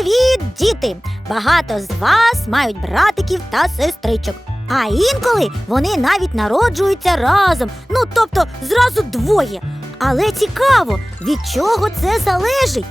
Привіт, діти! Багато з вас мають братиків та сестричок. А інколи вони навіть народжуються разом, ну тобто зразу двоє. Але цікаво, від чого це залежить?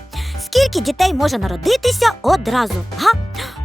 Скільки дітей може народитися одразу? Га?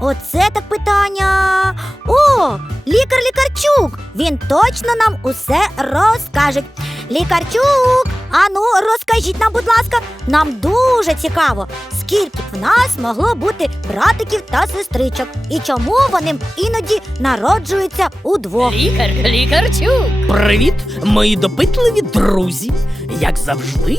Оце так питання. О, лікар Лікарчук! Він точно нам усе розкаже. Лікарчук, ану, розкажіть нам, будь ласка, нам дуже цікаво, скільки в нас могло бути братиків та сестричок, і чому вони іноді народжуються удвох. Лікар, лікарчук. Привіт, мої допитливі друзі. Як завжди,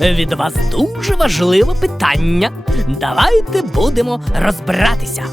від вас дуже важливе питання. Давайте будемо розбиратися.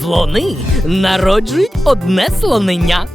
Слони народжують одне слоненя.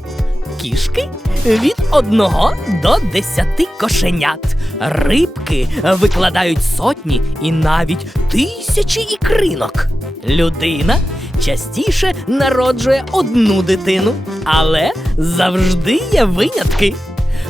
Кішки від одного до десяти кошенят. Рибки викладають сотні і навіть тисячі ікринок. Людина частіше народжує одну дитину, але завжди є винятки.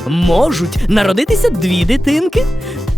Можуть народитися дві дитинки,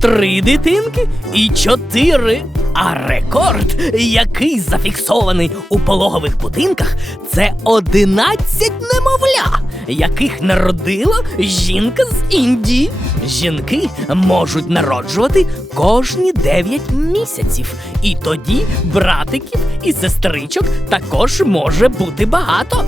три дитинки і чотири. А рекорд, який зафіксований у пологових будинках, це 11 немовля, яких народила жінка з Індії. Жінки можуть народжувати кожні 9 місяців, і тоді братиків і сестричок також може бути багато.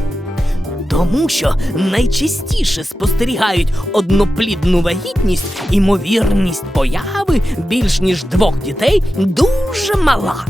Тому що найчастіше спостерігають одноплідну вагітність, імовірність появи більш ніж двох дітей дуже мала.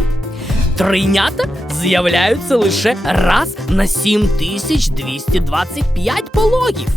Тройнята з'являються лише раз на 7225 пологів.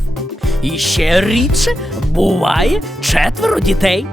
І ще рідше буває четверо дітей.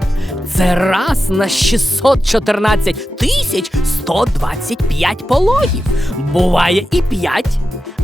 Це раз на 614 тисяч 125 пологів. Буває і 5.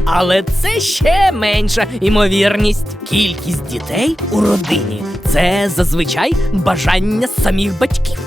Але це ще менша імовірність. Кількість дітей у родині це зазвичай бажання самих батьків.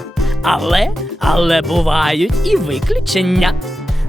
Але, але бувають і виключення.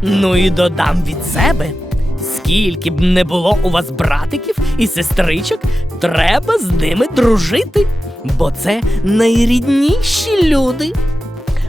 Ну і додам від себе. Скільки б не було у вас братиків і сестричок, треба з ними дружити, бо це найрідніші люди.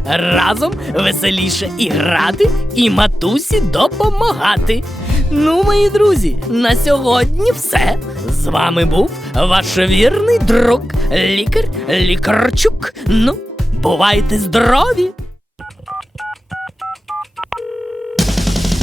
Разом веселіше і грати, і матусі допомагати. Ну, мої друзі, на сьогодні все. З вами був ваш вірний друг, лікар Лікарчук. Ну, бувайте здорові!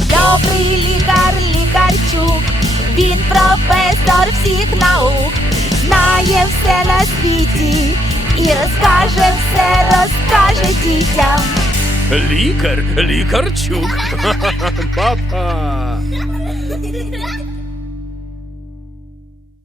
Добрий лікар, лікарчук, він професор всіх наук, знає все на світі і розкаже все, розкаже дітям. Лікар, лікарчук. Папа. Ha ha ha!